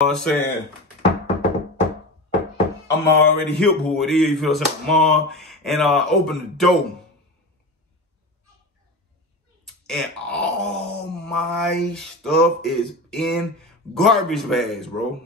what I'm saying? I'm already hip who it is, you feel what I'm saying? Mom, and uh, open the door. And all my stuff is in garbage bags, bro.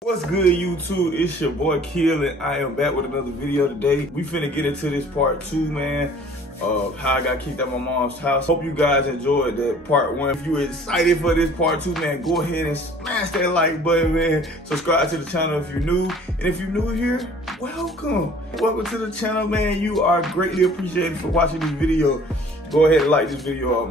What's good, YouTube? It's your boy KiL, and I am back with another video today. We finna get into this part two, man, of how I got kicked out my mom's house. Hope you guys enjoyed that part one. If you excited for this part two, man, go ahead and smash that like button, man. Subscribe to the channel if you're new. And if you're new here, welcome. Welcome to the channel, man. You are greatly appreciated for watching this video go ahead and like this video up,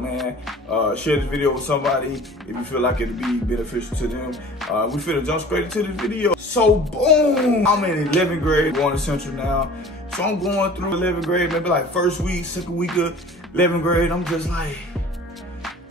man. Uh, share this video with somebody if you feel like it'll be beneficial to them. Uh, we finna jump straight into this video. So boom, I'm in 11th grade, going to Central now. So I'm going through 11th grade, maybe like first week, second week of 11th grade. I'm just like,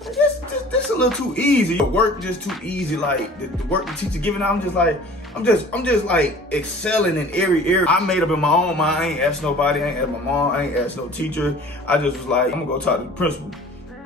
this, this, this a little too easy. The work just too easy. Like the, the work the teacher giving out, I'm just like, I'm just, I'm just like excelling in every area. I made up in my own mind. I ain't asked nobody. I ain't asked my mom. I ain't asked no teacher. I just was like, I'm gonna go talk to the principal.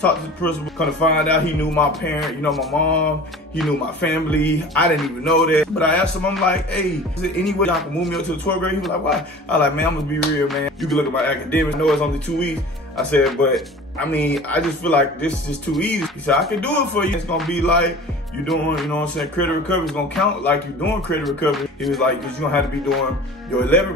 Talk to the principal. Kind of find out he knew my parent. You know, my mom. He knew my family. I didn't even know that. But I asked him. I'm like, hey, is there any way y'all can move me up to the 12th grade? He was like, why? I was like, man, I'm gonna be real, man. You can look at my academics. Know it's only two weeks. I said, but I mean, I just feel like this is just too easy. He said, I can do it for you. It's gonna be like you're doing, you know what I'm saying, credit recovery is gonna count like you're doing credit recovery. He was like, cause you're gonna have to be doing your 11th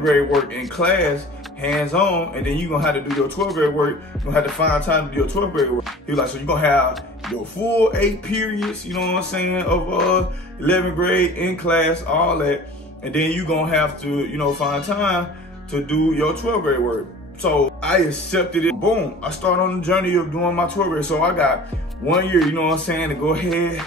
grade work in class, hands on, and then you're gonna have to do your 12th grade work. You're gonna have to find time to do your 12th grade work. He was like, so you're gonna have your full eight periods, you know what I'm saying, of uh 11th grade in class, all that. And then you're gonna have to, you know, find time to do your 12th grade work. So I accepted it. Boom. I started on the journey of doing my 12th grade. So I got one year, you know what I'm saying, to go ahead,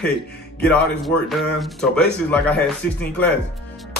hey, get all this work done. So basically, like I had 16 classes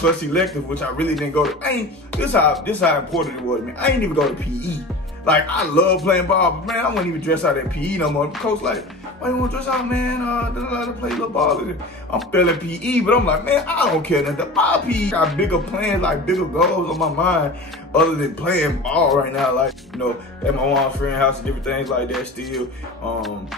plus elective, which I really didn't go to. I ain't, this how this how important it was me. I ain't even go to PE. Like I love playing ball, but man, I wouldn't even dress out at PE no more. Coach like, why you want to dress out, man? Uh, da, to play little ball. I'm feeling PE, but I'm like, man, I don't care nothing about PE. Got bigger plans, like bigger goals on my mind, other than playing ball right now. Like, you know, at my mom's friend house and different things like that. Still, um,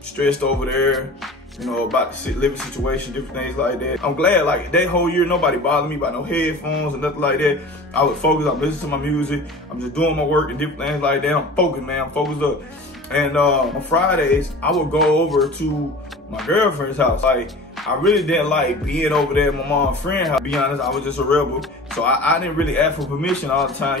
stressed over there you know, about the living situation, different things like that. I'm glad, like, that whole year, nobody bothered me about no headphones or nothing like that. I was focused, I'm listening to my music, I'm just doing my work and different things like that. I'm focused, man, I'm focused up. And uh, on Fridays, I would go over to my girlfriend's house. Like, I really didn't like being over there at my mom's friend's house. Be honest, I was just a rebel. So I, I didn't really ask for permission all the time.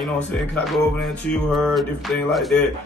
You know what I'm saying? Can I go over there and chill her? Different things like that.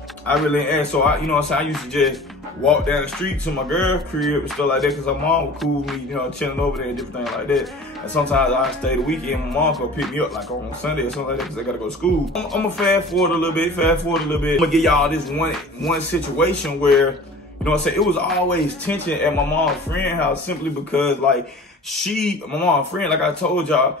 I really didn't ask. So I, you know what I'm saying? I used to just walk down the street to my girl's crib and stuff like that because my mom would cool me, you know, chilling over there and different things like that. And sometimes I stay the weekend, my mom come pick me up like on Sunday or something like that because I gotta go to school. I'm, I'm, gonna fast forward a little bit, fast forward a little bit. I'm gonna give y'all this one one situation where, you know what I'm saying, it was always tension at my mom's friend house simply because like she, my mom friend, like I told y'all,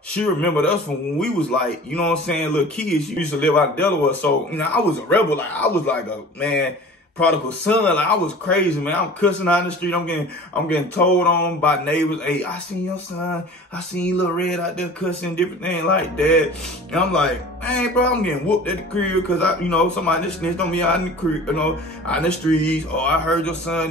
she remembered us from when we was like, you know what I'm saying, little kids. She used to live out in Delaware. So, you know, I was a rebel. Like, I was like a, man, prodigal son. Like I was crazy, man. I'm cussing out in the street. I'm getting, I'm getting told on by neighbors. Hey, I seen your son. I seen little red out there cussing different things like that. And I'm like, hey, bro, I'm getting whooped at the crib because I, you know, somebody just snitched on me out in the crib, you know, out in the streets. Oh, I heard your son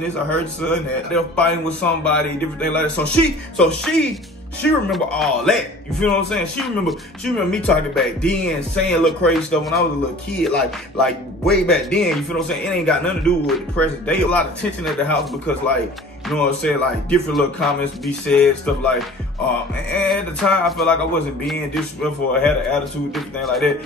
this. I heard your son that. They're fighting with somebody, different things like that. So she, so she she remember all that. You feel what I'm saying? She remember she remember me talking back then, saying little crazy stuff when I was a little kid, like like way back then. You feel what I'm saying? It ain't got nothing to do with the present day. A lot of tension at the house because like you know what I'm saying? Like different little comments be said, stuff like, um, and at the time I felt like I wasn't being disrespectful I had an attitude, different thing like that.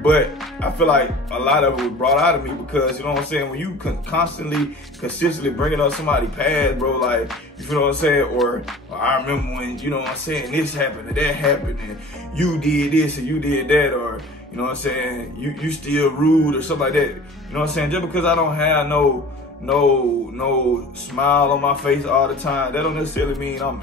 But I feel like a lot of it was brought out of me because, you know what I'm saying? When you constantly, consistently bringing up somebody past, bro, like, you feel what I'm saying? Or, or I remember when, you know what I'm saying, this happened and that happened and you did this and you did that or, you know what I'm saying, you, you still rude or something like that. You know what I'm saying? Just because I don't have no, no no smile on my face all the time. That don't necessarily mean I'm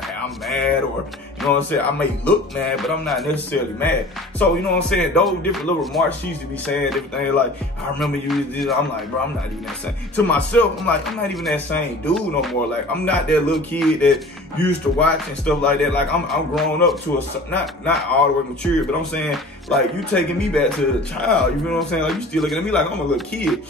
I'm mad or you know what I'm saying. I may look mad, but I'm not necessarily mad. So you know what I'm saying. Those different little remarks she used to be saying different things like I remember you did I'm like bro, I'm not even that same. To myself, I'm like I'm not even that same dude no more. Like I'm not that little kid that used to watch and stuff like that. Like I'm I'm grown up to a not not all the way mature, but I'm saying like you taking me back to a child. You know what I'm saying? Like you still looking at me like I'm a little kid.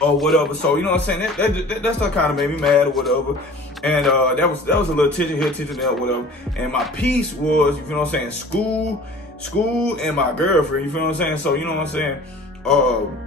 Or whatever. So you know what I'm saying? That, that, that, that stuff kind of made me mad or whatever. And uh, that was that was a little tension here, tension there, whatever. And my piece was, you know what I'm saying, school, school, and my girlfriend. You feel what I'm saying? So you know what I'm saying. Uh,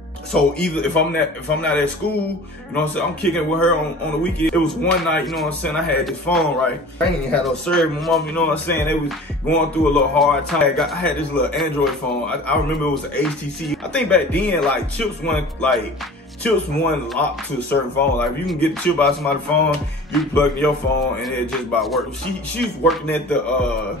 so either if I'm not if I'm not at school, you know what I'm saying, I'm kicking with her on, on the weekend. It was one night, you know what I'm saying, I had this phone, right? I ain't even had no service. My mom, you know what I'm saying, they was going through a little hard time. I, got, I had this little Android phone. I, I remember it was the HTC. I think back then, like, chips went, like, chips one locked to a certain phone. Like if you can get the chip out somebody's phone, you plug in your phone and it just about work. She she was working at the uh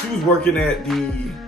she was working at the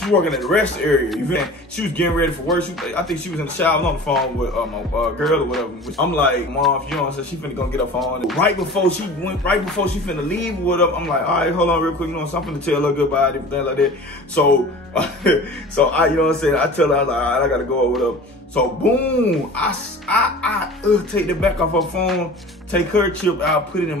she working at the rest area. You? She was getting ready for work. She, I think she was in the shower on the phone with uh, my uh, girl or whatever. I'm like, mom, you know what I'm saying? She finna go get her phone. Right before she went, right before she finna leave or whatever, I'm like, all right, hold on real quick. You know, so I'm finna tell her goodbye, everything like that. So, so I, you know what I'm saying? I tell her, I like, all right, I gotta go or whatever. So boom, I, I, I uh, take the back off her phone, take her chip out, put it in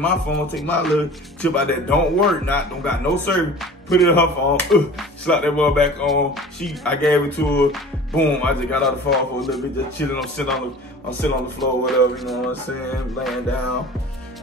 my phone, take my little chip out that don't work, not don't got no service, put it in her phone, uh, slap that one back on. She, I gave it to her. Boom, I just got out the phone for a little bit, just chilling. I'm sitting on the, I'm sitting on the floor, whatever, you know what I'm saying, laying down.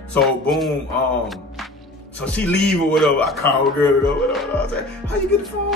So boom, um, so she leave or whatever. I call her girl, go, whatever. I say, how you get the phone?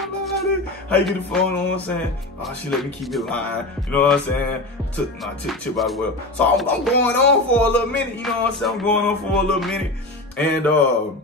How you get the phone? You know what I'm saying? Oh, she let me keep it lying. You know what I'm saying? Took my tip chip out of well. So I'm, I'm, going on for a little minute. You know what I'm saying? I'm going on for a little minute. And uh, I'm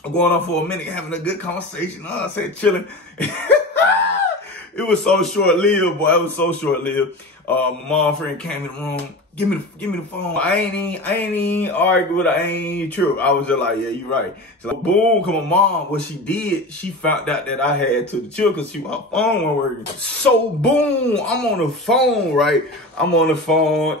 going on for a minute, having a good conversation. What I'm saying? Chilling. it was so short-lived, boy. It was so short-lived. Uh, my mom friend came in the room give me the give me the phone. I ain't even I ain't even argue with her. I ain't even true. I was just like, yeah, you right. So like, boom, come on, mom. What she did, she found out that I had to the chill because she my phone wasn't working. So boom, I'm on the phone, right? I'm on the phone.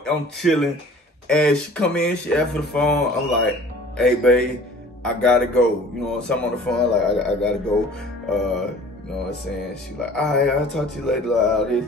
I'm chilling. And she come in, she asked for the phone. I'm like, hey, babe, I gotta go. You know, so I'm on the phone, like, I, I gotta go. Uh, you know what I'm saying? She like, all right, I'll talk to you later. Like, this.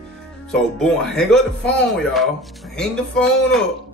So boom, I hang up the phone, y'all. Hang the phone up.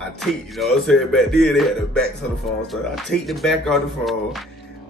I take, you know what I'm saying? Back then they had the backs on the phone. So I take the back on the phone.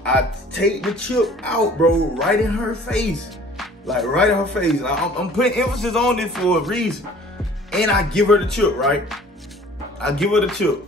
I take the chip out, bro, right in her face. Like right in her face. I'm, I'm putting emphasis on this for a reason. And I give her the chip, right? I give her the chip.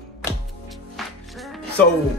So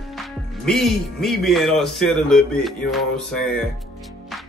me, me being upset a little bit, you know what I'm saying?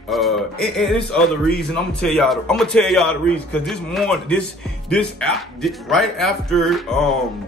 Uh, and, and this other reason, I'm gonna tell y'all. I'm gonna tell y'all the reason because this morning, this this, this right after um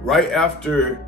right after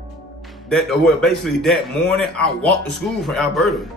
that, well, basically that morning, I walked to school from Alberta.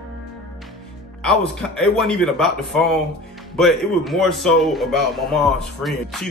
I was it wasn't even about the phone, but it was more so about my mom's friend. She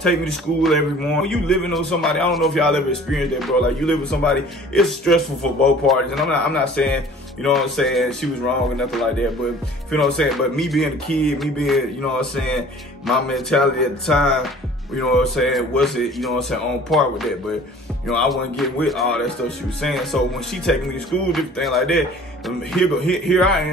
take me to school every morning. When you living with somebody, I don't know if y'all ever experienced that, bro. Like you live with somebody, it's stressful for both parties. And I'm not I'm not saying you know what I'm saying? She was wrong or nothing like that. But you know what I'm saying? But me being a kid, me being, you know what I'm saying, my mentality at the time, you know what I'm saying, wasn't, you know what I'm saying, on par with that. But, you know, I wasn't getting with all that stuff she was saying. So when she taking me to school, different thing like that, here go here, here I am. You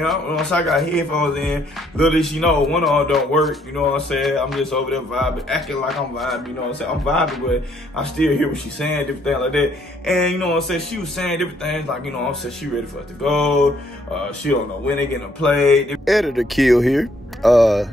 know, I got headphones in. Little did she know one of them don't work. You know what I'm saying? I'm just over there vibing, acting like I'm vibing. You know what I'm saying? I'm vibing, but I still hear what she's saying, different things like that. And you know what I'm saying? She was saying different things like you know I'm saying she ready for us to go. Uh, she don't know when they gonna play. Editor KiL here. Uh,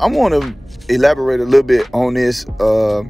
I want to elaborate a little bit on this. Uh,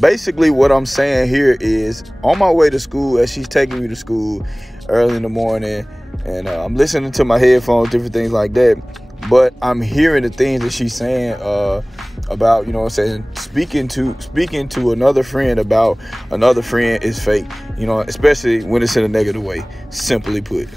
basically, what I'm saying here is on my way to school, as she's taking me to school early in the morning, and uh, I'm listening to my headphones, different things like that. But I'm hearing the things that she's saying uh, about, you know, I'm saying speaking to speaking to another friend about another friend is fake. You know, especially when it's in a negative way. Simply put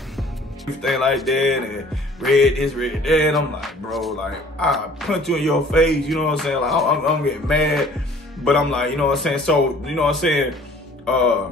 thing like that and red this, red that. I'm like, bro, like I punch you in your face, you know what I'm saying? Like I'm, I'm getting mad, but I'm like, you know what I'm saying? So, you know what I'm saying? Uh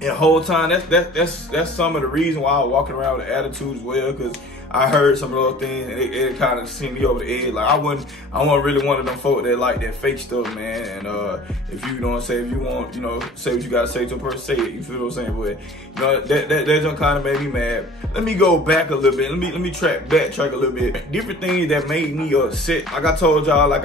and the whole time that's that, that's that's some of the reason why I'm walking around with an attitude as well, because I heard some of those things and it, it kind of sent me over the edge. Like I wouldn't, I wasn't really one of them folk that like that fake stuff, man. And uh, if you, don't say, if you want, you know, say what you gotta say to a person, say it. You feel what I'm saying? But you know, that that, that just kind of made me mad. Let me go back a little bit. Let me let me track backtrack a little bit. Different things that made me upset. Like I told y'all, like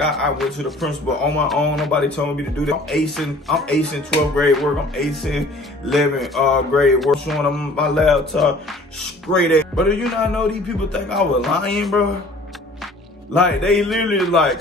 I, I went to the principal on my own. Nobody told me to do that. I'm acing, I'm acing 12th grade work. I'm acing 11th uh, grade work. Showing them my laptop straight at. But do you not know these people? People think I was lying, bro. Like, they literally like,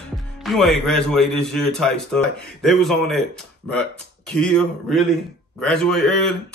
you ain't graduate this year type stuff. Like, they was on that, but Kia, really? Graduate early?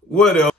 What else?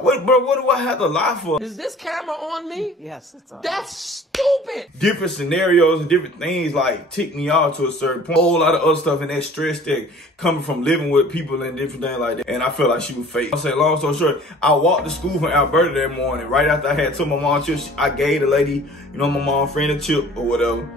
What, bro, what do I have to lie for? Is this camera on me? Yes, it's on. That's stupid. Different scenarios and different things like tick me off to a certain point. A whole lot of other stuff and that stress that coming from living with people and different things like that. And I felt like she was fake. I say, long story short, I walked to school from Alberta that morning. Right after I had took my mom chip, I gave the lady, you know, my mom friend a chip or whatever.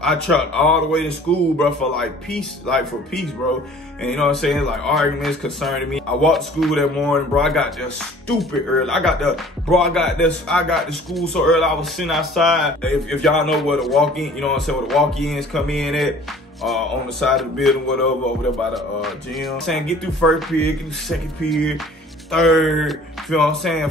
I trucked all the way to school, bro, for like peace, like for peace, bro. And you know what I'm saying? Like arguments concerning me. I walked to school that morning, bro. I got there stupid early. I got the, bro, I got this, I got to school so early. I was sitting outside. If, if y'all know where the walk-in, you know what I'm saying, where the walk-ins come in at, uh, on the side of the building, whatever, over there by the uh, gym. I'm saying get through first period, get through second period, third, you know what I'm saying,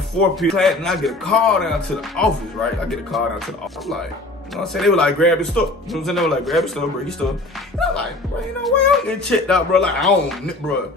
fourth period, and I get a call down to the office, right? I get a call down to the office. I'm like, you know what I'm saying? They were like, grab your stuff. You know what I'm saying? They were like, grab your stuff, bring your stuff. And I'm like, bro, you know what? I'm getting checked out, bro. Like, I don't, bro.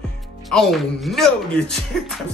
I don't never get checked out.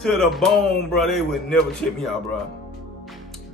To the bone, bro. They would never check me out, bro.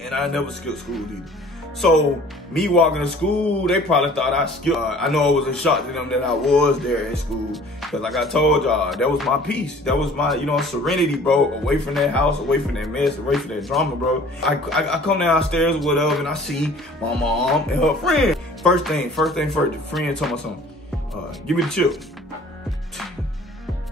And I never skipped school either. So me walking to school, they probably thought I skipped. Uh, I know it was a shock to them that I was there in school. Cause like I told y'all, that was my peace. That was my, you know, serenity, bro. Away from that house, away from that mess, away from that drama, bro. I, I, I come downstairs whatever and I see my mom and her friend. First thing, first thing first, the friend told me something. Uh, give me the chip.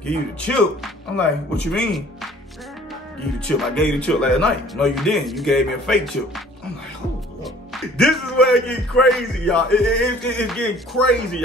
give you the chip? I'm like, what you mean? Give you the chip. I gave you the chip last night. No, you didn't. You gave me a fake chip. I'm like, up. This is where it get crazy, y'all. It, it, it, it's getting crazy.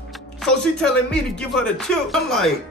Telling me to give her the chip. I'm like,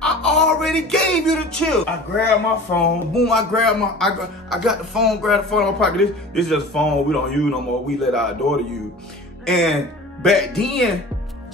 I already gave you the chip. I grab my phone. Boom, I grab my, I got, I got the phone, grab the phone in my pocket. This, this is just a phone we don't use no more. We let our daughter use. And back then,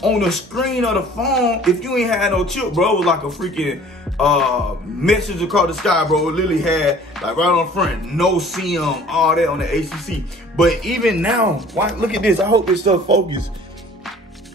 on the screen of the phone, if you ain't had no chip, bro, it was like a freaking uh, message across the sky, bro. It literally had, like right on front, no SIM, all that on the HTC. But even now, why, look at this. I hope this stuff focus.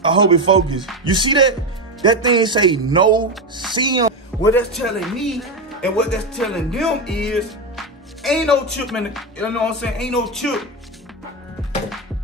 I hope it focus. You see that? That thing say no SIM. What that's telling me and what that's telling them is ain't no chip in the, you know what I'm saying? Ain't no chip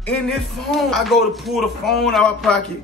in this phone. I go to pull the phone out of my pocket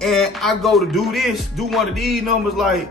and I go to do this, do one of these numbers like,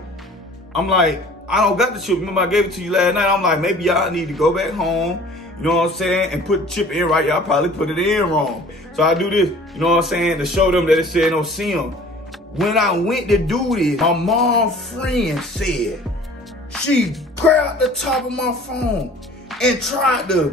I'm like, I don't got the chip. Remember I gave it to you last night. I'm like, maybe y'all need to go back home, you know what I'm saying, and put the chip in right. Y'all probably put it in wrong. So I do this, you know what I'm saying, to show them that it said no SIM. When I went to do this, my mom friend said she grabbed the top of my phone and tried to.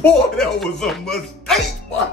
Boy, that was a mistake, boy.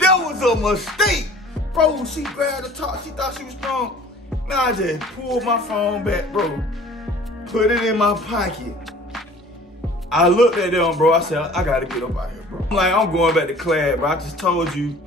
That was a mistake. Bro, she grabbed the top. She thought she was strong. Now I just pulled my phone back, bro. Put it in my pocket. I looked at them, bro. I said, I gotta get up out here, bro. I'm like, I'm going back to class, bro. I just told you.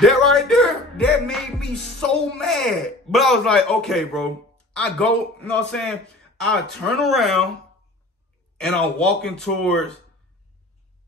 That right there, that made me so mad. But I was like, okay, bro. I go, you know what I'm saying? I turn around and I'm walking towards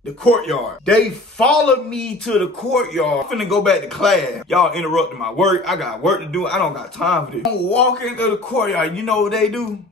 the courtyard. They followed me to the courtyard. I'm finna go back to class. Y'all interrupting my work. I got work to do. I don't got time for this. I'm walking to the courtyard. You know what they do?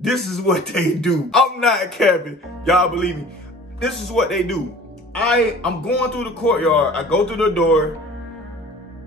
This is what they do. I'm not capping. Y'all believe me. This is what they do. I, I'm going through the courtyard. I go through the door.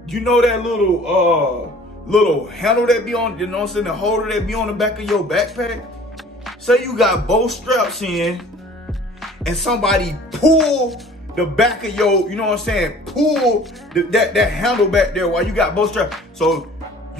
You know that little, uh, little handle that be on, you know what I'm saying, the holder that be on the back of your backpack? Say you got both straps in and somebody pull the back of your, you know what I'm saying, pull the, that, that handle back there while you got both straps. So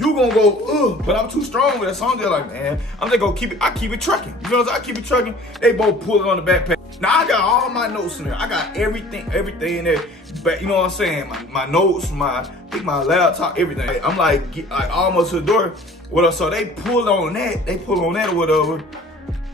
you gonna go, ugh, but I'm too strong with it. So I'm just like, man, I'm just gonna keep it, I keep it trucking. You know what I'm saying? I keep it trucking. They both pull it on the backpack. Now I got all my notes in there. I got everything, everything in there. But you know what I'm saying? My, my notes, my, I think my laptop, everything. I'm like, get, like almost to the door. What So they pull on that, they pull on that or whatever.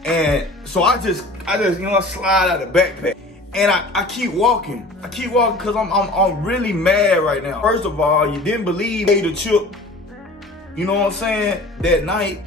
And so I just, I just, you know, I slide out the backpack. And I, I keep walking. I keep walking because I'm, I'm, I'm really mad right now. First of all, you didn't believe me to chip, you know what I'm saying, that night.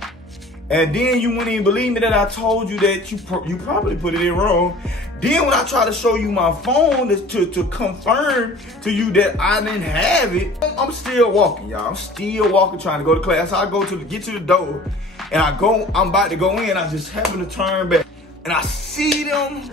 And then you wouldn't even believe me that I told you that you you probably put it in wrong. Then when I try to show you my phone to, to, to confirm to you that I didn't have it, I'm still walking, y'all. I'm still walking, trying to go to class. I go to the, get to the door, and I go, I'm about to go in. I just happen to turn back, and I see them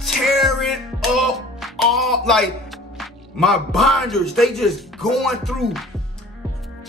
tearing up all like my binders, they just going through.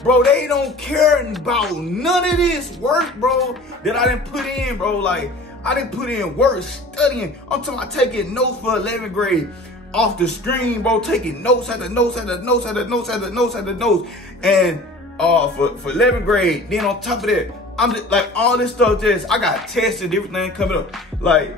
Bro, they don't care about none of this work, bro, that I didn't put in, bro. Like, I didn't put in work studying. I'm talking about taking notes for 11th grade off the screen, bro, taking notes at the notes at the notes at the notes at the notes at the notes. And uh for, for 11th grade, then on top of that, I'm just like all this stuff just I got tests and everything coming up. Like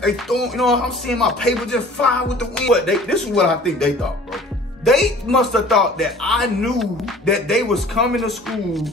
they throwing, you know, I'm seeing my paper just fly with the wind. But they this is what I think they thought, bro. They must have thought that I knew that they was coming to school.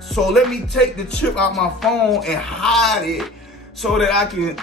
So let me take the chip out my phone and hide it so that I can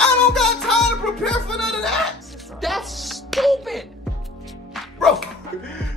I don't got time to prepare for none of that. That's stupid. bro.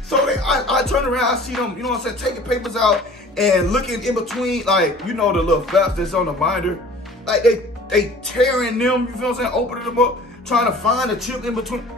So they, I, I turn around, I see them, you know what I'm saying, taking papers out and looking in between, like, you know, the little flaps that's on the binder. Like, they they tearing them, you feel what I'm saying, opening them up, trying to find a chip in between.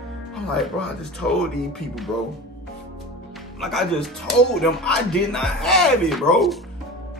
I'm like, bro, I just told these people, bro. Like, I just told them I did not have it, bro.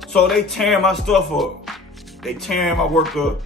So they tearing my stuff up. They tearing my work up.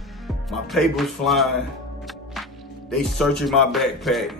My papers flying. They searching my backpack.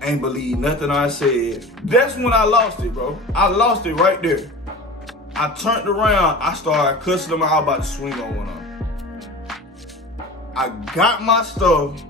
ain't believe nothing I said. That's when I lost it, bro. I lost it right there. I turned around, I started cussing them out about to swing on one of them. I got my stuff.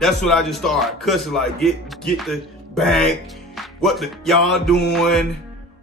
That's what I just started cussing like get get the bag. What the y'all doing?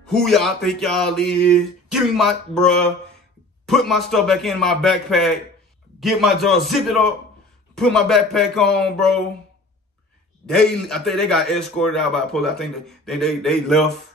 Who y'all think y'all is? Give me my bruh. Put my stuff back in my backpack. Get my jaw, zip it up. Put my backpack on, bro. They, I think they got escorted out by police. I think they, they, they left.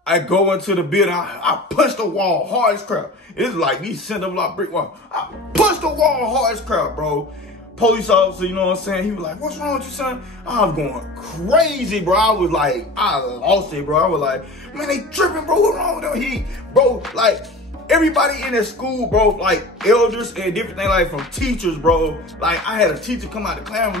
I go into the building. I, I push the wall hard as crap. It's like these cinder block brick wall. I push the wall hard as crap, bro. Police officer, you know what I'm saying? He was like, what's wrong with you, son? I was going crazy, bro. I was like, I lost it, bro. I was like, man, they tripping, bro. What's wrong with them? He, bro, like, everybody in that school, bro, like elders and different things, like from teachers, bro. Like, I had a teacher come out of the classroom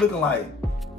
looking like,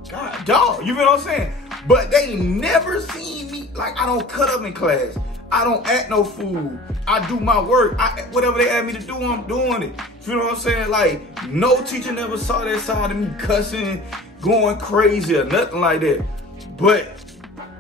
God, dog, you know what I'm saying? But they never seen me, like, I don't cut up in class. I don't act no fool. I do my work. I, whatever they ask me to do, I'm doing it. You know what I'm saying? Like, no teacher never saw that side of me cussing, going crazy or nothing like that. But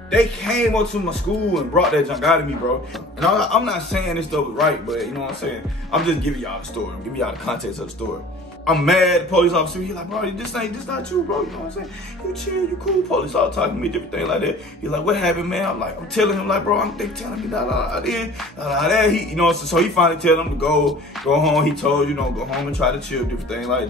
they came up to my school and brought that junk out of me, bro. And I, am not saying this stuff was right, but you know what I'm saying? I'm just giving y'all the story. I'm giving y'all the context of the story. I'm mad. Police officer, he like, bro, this ain't this not you, bro. You know what I'm saying? You chill, you cool. Police all talking to me, different thing like that. He like, what happened, man? I'm like, I'm telling him like, bro, I'm they telling me that I did, that he, you know. So, so he finally tell him to go, go home. He told you know, go home and try to chill, different thing like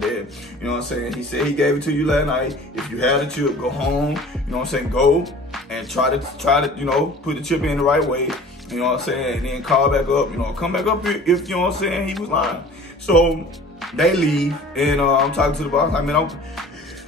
that. You know what I'm saying? He said he gave it to you last night. If you had a chip, go home. You know what I'm saying? Go and try to try to you know put the chip in the right way. You know what I'm saying? And then call back up. You know, come back up if you know what I'm saying. He was lying. So they leave, and uh, I'm talking to the boss. I mean, I'm,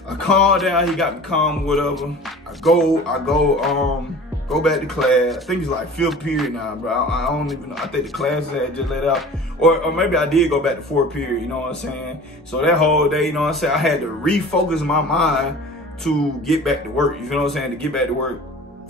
I calm down. He got me calm, whatever. I go, I go, um, go back to class. I think it's like fifth period now, bro. I, I don't even know. I think the class had just let out, or, or maybe I did go back to fourth period. You know what I'm saying? So that whole day, you know what I'm saying? I had to refocus my mind to get back to work. You know what I'm saying? To get back to work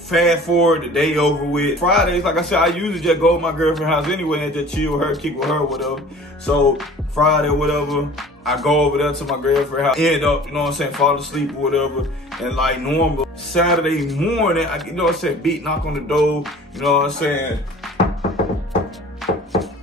Fast forward, the day over with. Fridays, like I said, I usually just go to my girlfriend's house anyway and just chill with her, kick with her, whatever. So Friday, whatever, I go over there to my girlfriend's house, end up, you know what I'm saying, fall asleep or whatever. And like normal, Saturday morning, I, you know what I'm saying, beat knock on the door, you know what I'm saying.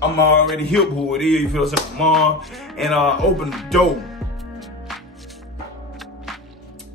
I'm already hip who it is, you feel what I'm saying, mom, and I uh, open the door.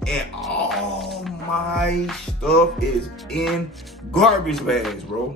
And all my stuff is in garbage bags, bro.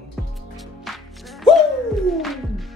Woo!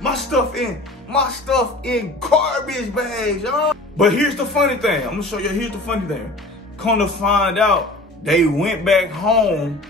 My stuff in, my stuff in garbage bags, y'all. But here's the funny thing. I'm gonna show you, here's the funny thing. Come to find out, they went back home,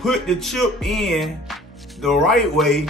put the chip in the right way,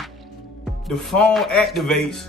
the phone activates,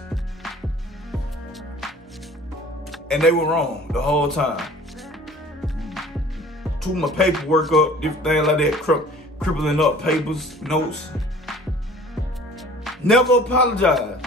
and they were wrong the whole time to my paperwork up, different things like that, cri crippling up papers, notes. Never apologize.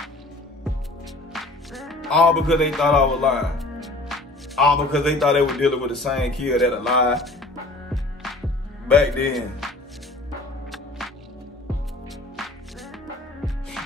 All because they thought I was lying. All because they thought they were dealing with the same kid that a lie back then.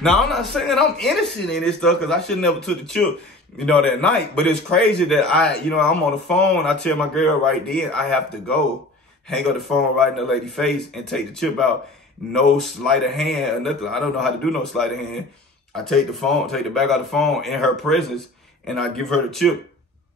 Now I'm not saying I'm innocent in this stuff because I should never took the chip. You know, that night. But it's crazy that I, you know, I'm on the phone. I tell my girl right then I have to go, hang up the phone right in the lady face and take the chip out. No sleight of hand or nothing. I don't know how to do no sleight of hand. I take the phone, take the back out of the phone in her presence, and I give her the chip.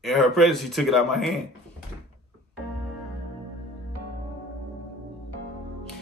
In her presence, she took it out of my hand.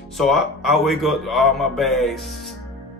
So I, I wake up all my bags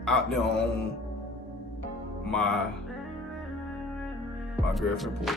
out there on my my girlfriend.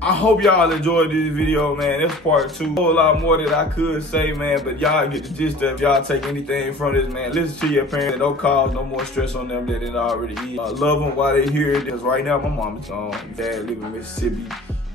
I hope y'all enjoyed this video, man. This part two. A whole lot more that I could say, man, but y'all get the gist of Y'all take anything from this, man. Listen to your parents. Don't cause no more stress on them than it already is. Uh, love them while they here. Because right now, my mom is on. Dad live in Mississippi.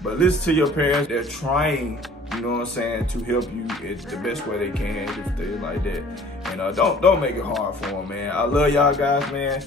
But listen to your parents. They're trying, you know what I'm saying, to help you it's the best way they can if they like that. And uh, don't don't make it hard for them, man. I love y'all guys, man.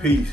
Peace.